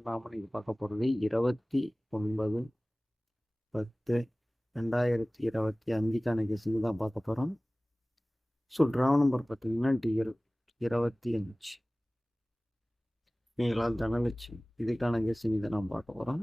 நாம் இன்னைக்கு பார்க்க போகிறது இருபத்தி ஒன்பது பத்து ரெண்டாயிரத்தி இருபத்தி அஞ்சுக்கான கெஸிங் தான் பார்க்க போகிறோம் ஸோ ட்ரா நம்பர் பார்த்தீங்கன்னா டி இருபத்தி அஞ்சு. நீங்களால் தனலட்சுமி இதுக்கான கெஸிங் தான் நான் பார்க்க போகிறோம்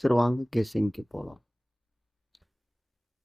சரி வாங்க கெஸிங்க்கு போகலாம்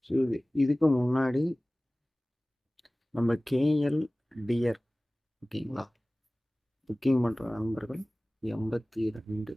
ஸோ இது இதுக்கு முன்னாடி நம்ம கேஎல் டிஆர் ஓகேங்களா? புக்கிங் பண்ணுற நண்பர்கள் எண்பத்தி ரெண்டு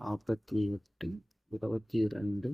நாற்பத்தி எட்டு இருபத்தி ரெண்டு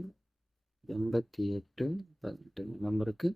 எண்பத்தி எட்டு பதினெட்டு நம்பருக்கு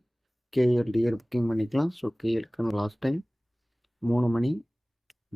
கேஎல் டிஆர் புக்கிங் பண்ணிக்கலாம் ஸோ கேஎலுக்கான லாஸ்ட் டைம் மூணு மணி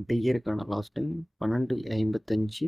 டிஎருக்கான லாஸ்ட் டைம் பன்னெண்டு ஐம்பத்தஞ்சு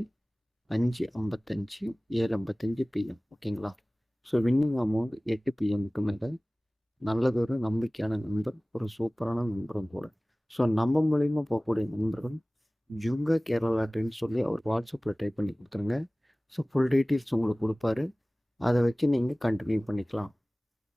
அஞ்சு ஐம்பத்தஞ்சு ஏழு ஐம்பத்தஞ்சு பிஎம் ஓகேங்களா ஸோ வின்னிங் அமௌண்ட் எட்டு பிஎம்க்கு மேலே நல்லதொரு நம்பிக்கையான நண்பர் ஒரு சூப்பரான நண்பரும் கூட. ஸோ நம்ம மூலியமாக போகக்கூடிய நண்பர்கள் ஜுங்கா கேரளா ட்ரெயின் சொல்லி அவர் வாட்ஸ்அப்பில் டைப் பண்ணி கொடுத்துருங்க. ஸோ ஃபுல் டீட்டெயில்ஸ் உங்களுக்கு கொடுப்பாரு. அதை வச்சு நீங்கள் கண்டினியூ பண்ணிக்கலாம்.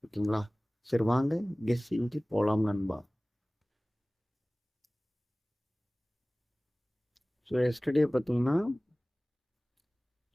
ஓகேங்களா? சரி வாங்க. கெஸ்ஸிங்க்கு போகலாம் நண்பா. ஸோ எஸ்டர்டே பார்த்தீங்கன்னா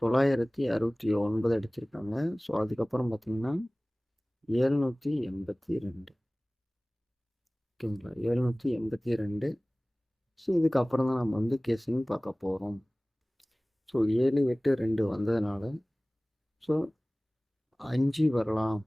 தொள்ளாயிரத்தி அறுபத்தி ஒன்பது அடிச்சிருக்காங்க. ஸோ அதுக்கப்புறம் பார்த்தீங்கன்னா ஏழ்நூற்றி எண்பத்தி ரெண்டு. ஓகேங்களா? எழுநூற்றி எண்பத்தி ரெண்டு. ஸோ இதுக்கப்புறம் தான் நம்ம வந்து கேஸிங் பார்க்க போகிறோம் ஸோ ஏழு எட்டு ரெண்டு வந்ததுனால ஸோ அஞ்சு வரலாம்.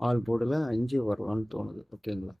ஆல் போர்டில் அஞ்சு வரலாம்னு தோணுது. ஓகேங்களா?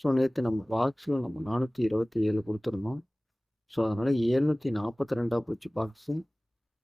ஸோ நேற்று நம்ம பாக்ஸில் நம்ம நானூற்றி இருபத்தி ஏழு கொடுத்துருந்தோம். ஸோ அதனால் எழுநூற்றி நாற்பத்தி ரெண்டாக போச்சு பாக்ஸு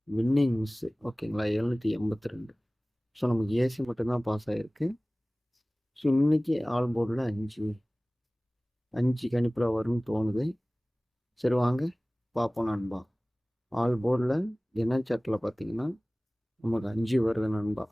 வின்னிங் மிஸ்ஸு ஓகேங்களா? எழுநூற்றி எண்பத்தி ரெண்டு ஸோ நமக்கு ஏசி மட்டும்தான் பாஸ் ஆகிருக்கு ஸோ இன்றைக்கி ஆல் போர்டில் அஞ்சு. அஞ்சு கணிப்பில் வரும்னு தோணுது. சரி வாங்க பார்ப்போம் நண்பா. ஆல் போர்டில் தினச்சாட்டில் பார்த்தீங்கன்னா நமக்கு அஞ்சு வருது நண்பா.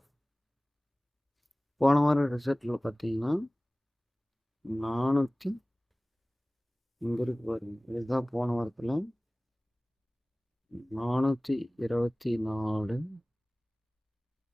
போன வாரம் ரிசல்ட்டில் பார்த்தீங்கன்னா நானூற்றி இங்கே இருக்கு பாருங்க இதுதான் போன வாரத்தில். நானூற்றி இருபத்தி நாலு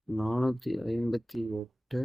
நானூற்றி ஐம்பத்தி எட்டு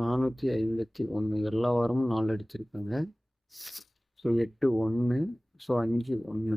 நானூற்றி ஐம்பத்தி ஒன்று எல்லா வாரமும் நாலு அடிச்சிருக்காங்க. ஸோ எட்டு ஒன்று ஸோ அஞ்சு ஒன்று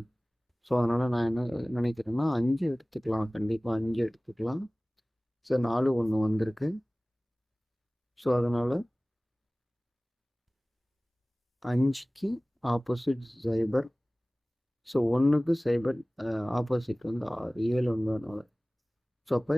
ஸோ அதனால் நான் என்ன நினைக்கிறேன்னா அஞ்சு எடுத்துக்கலாம். கண்டிப்பாக அஞ்சு எடுத்துக்கலாம். ஸோ நாலு ஒன்று வந்திருக்கு. ஸோ அதனால் அஞ்சுக்கு ஆப்போசிட் சைபர் ஸோ ஒன்றுக்கு சைபர் ஆப்போசிட் வந்து ஆறு ஏழு ஒன்றுனால ஸோ அப்போ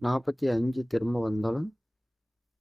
நாற்பத்தி அஞ்சு திரும்ப வந்தாலும்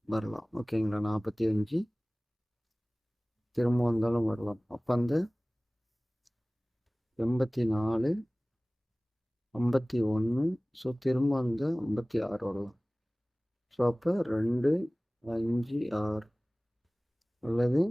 வரலாம். ஓகேங்களா நாற்பத்தி அஞ்சு. திரும்ப வந்தாலும் வரலாம் அப்போ அந்த எண்பத்தி நாலு ஐம்பத்தி ஒன்று ஸோ திரும்ப வந்து ஐம்பத்தி ஆறு வரலாம் ஸோ அப்போ ரெண்டு அஞ்சு ஆறு அல்லது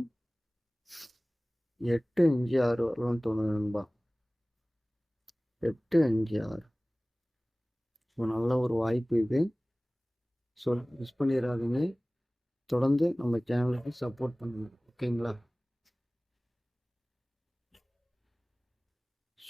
எட்டு அஞ்சு ஆறு வரலாம்னு தோணுது நண்பா. எட்டு அஞ்சு ஆறு. ஸோ நல்ல ஒரு வாய்ப்பு இது. ஸோ மிஸ் பண்ணிடாதீங்க தொடர்ந்து நம்ம சேனலுக்கு சப்போர்ட் பண்ணுங்க. ஓகேங்களா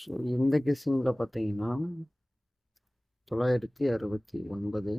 ஸோ இந்த கெஸ்ஸிங்கில் பார்த்தீங்கன்னா தொள்ளாயிரத்தி அறுபத்தி ஒன்பது.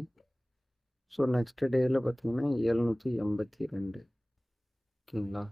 ஸோ நெக்ஸ்ட் டேயில் பார்த்தீங்கன்னா எழுநூற்றி எண்பத்தி ரெண்டு. ஓகேங்களா?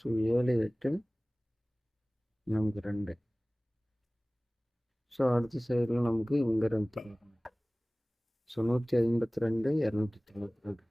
ஸோ ஏழு எட்டு நமக்கு ரெண்டு. ஸோ அடுத்த சைடில் நமக்கு இங்கே ரெண்டு ஸோ நூற்றி ஐம்பத்தி ரெண்டு இரநூத்தி தொண்ணூற்றி ரெண்டு.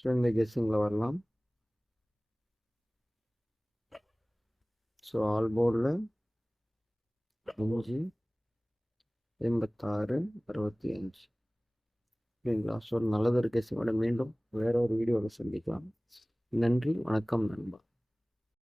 ஸோ இந்த கெஸ்ஸிங்கில் வரலாம். ஸோ ஆல் போர்டில் அஞ்சு எண்பத்தாறு அறுபத்தி அஞ்சு. சரிங்களா ஸோ நல்லதொரு கெஸ்ஸிங்கோட மீண்டும் வேற ஒரு வீடியோவில் சந்திக்கலாம். நன்றி வணக்கம் நண்பா.